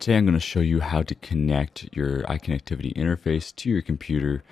Today I'm going to show you how to connect your iConnectivity interface to your computer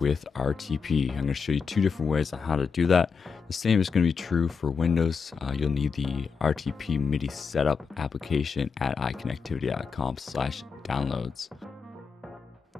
with RTP. I'm going to show you two different ways on how to do that. The same is going to be true for Windows. Uh, you'll need the RTP MIDI setup application at iConnectivity.com slash downloads.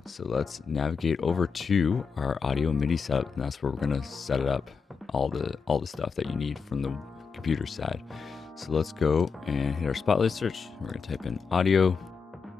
So let's navigate over to our audio MIDI setup, and that's where we're going to set it up, all the all the stuff that you need from the computer side. So let's go and hit our spotlight search. We're going to type in audio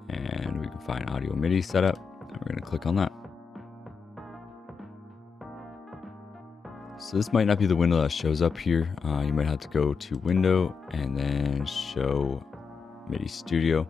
and we can find audio MIDI setup and we're going to click on that. So this might not be the window that shows up here. Uh, you might have to go to window and then show MIDI studio.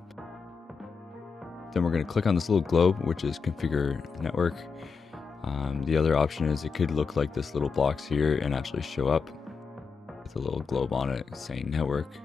Then we're going to click on this little globe, which is configure network. Um, the other option is it could look like this little box here and actually show up with a little globe on it saying network.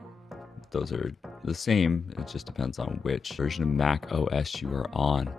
Those are the same, it just depends on which version of Mac OS you are on.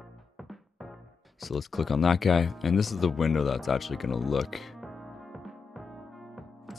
So let's click on that guy, and this is the window that's actually going to look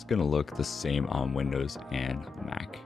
it's going to look the same on Windows and Mac.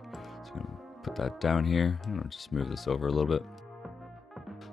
So I'm going to put that down here. I'm going to just move this over a little bit.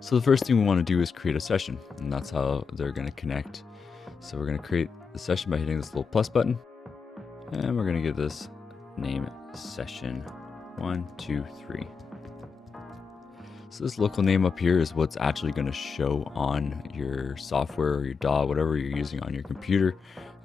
So the first thing we want to do is create a session, and that's how they're going to connect. So we're going to create the session by hitting this little plus button, and we're going to give this name session one, two, three. So this local name up here is what's actually going to show on your software or your DAW, whatever you're using on your computer.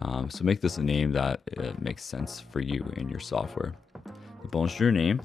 Um, so make this a name that uh, makes sense for you in your software. The bonjour name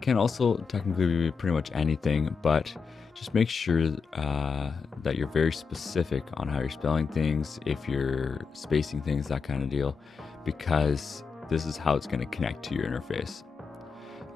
can also technically be pretty much anything, but just make sure uh, that you're very specific on how you're spelling things, if you're spacing things, that kind of deal, because this is how it's going to connect to your interface.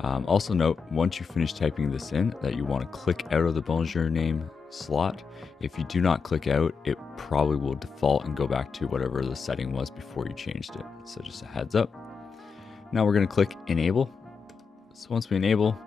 Um, also note, once you finish typing this in, that you want to click out of the bonjour name slot. If you do not click out, it probably will default and go back to whatever the setting was before you changed it. So just a heads up. Now we're going to click enable. So once we enable,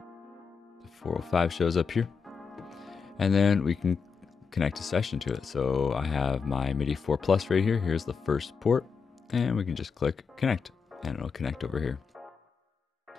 the 405 shows up here. And then we can connect a session to it. So I have my MIDI 4 Plus right here. Here's the first port. And we can just click connect and it'll connect over here.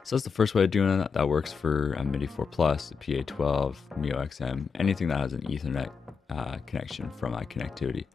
So that's the first way of doing that. That works for a MIDI 4 Plus, PA12, Mio XM, anything that has an Ethernet uh, connection from iConnectivity.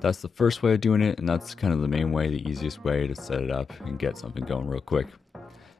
That's the first way of doing it, and that's kind of the main way, the easiest way to set it up and get something going real quick.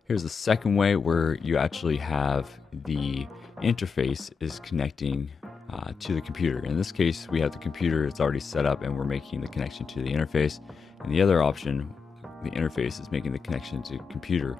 Here's the second way where you actually have the interface is connecting uh, to the computer. In this case, we have the computer, it's already set up, and we're making the connection to the interface. And the other option the interface is making the connection to computer.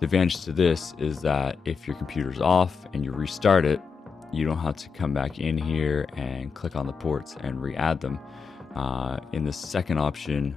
The advantage to this is that if your computer's off and you restart it, you don't have to come back in here and click on the ports and re-add them. Uh, in the second option,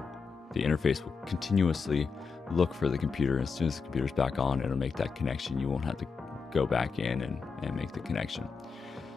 the interface will continuously look for the computer. As soon as the computer's back on, it'll make that connection. You won't have to go back in and, and make the connection.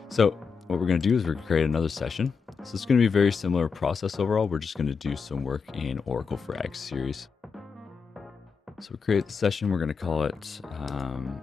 So what we're going to do is we're going to create another session. So it's going to be a very similar process overall. We're just going to do some work in Auracle for X series. So we create the session. We're going to call it um,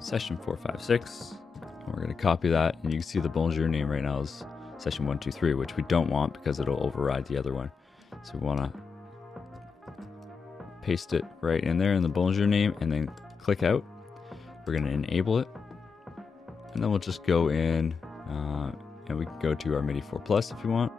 session 456. And we're going to copy that. And you can see the bonjour name right now is session 123, which we don't want because it'll override the other one. So we want to paste it right in there in the bonjour name and then click out. We're going to enable it. And then we'll just go in uh, and we can go to our MIDI 4 Plus if you want.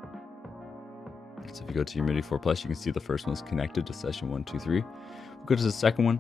So if you go to your MIDI 4 Plus, you can see the first one is connected to session 123. We'll go to the second one,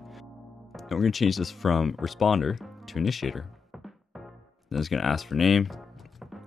and we're to change this from responder to initiator. Then it's going to ask for name.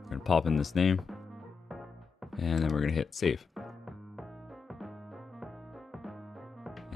We're to pop in this name, and then we're going to hit save.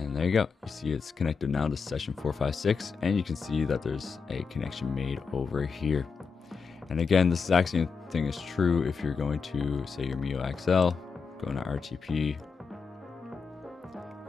And there you go. You see it's connected now to session 456, and you can see that there's a connection made over here. And again, this exact same thing is true if you're going to, say, your Mio XL, going to RTP.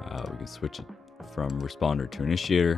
Uh, we can switch it from responder to initiator,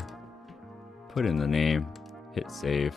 put in the name, hit save,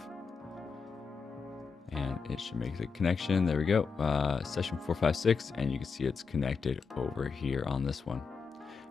and it should make the connection. There we go. Uh, session 456, and you can see it's connected over here on this one.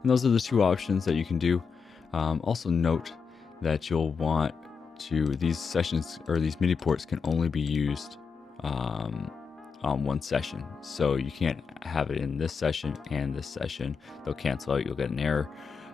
And those are the two options that you can do. Um, also note that you'll want to these sessions or these MIDI ports can only be used um, on one session. So you can't have it in this session and this session. They'll cancel out. You'll get an error.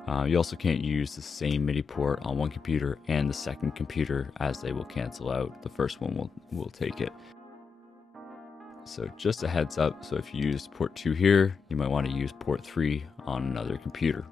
Uh, you also can't use the same MIDI port on one computer and the second computer as they will cancel out. The first one will, will take it. So just a heads up, so if you use port 2 here, you might want to use port 3 on another computer.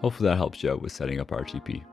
Hopefully that helps you out with setting up RTP.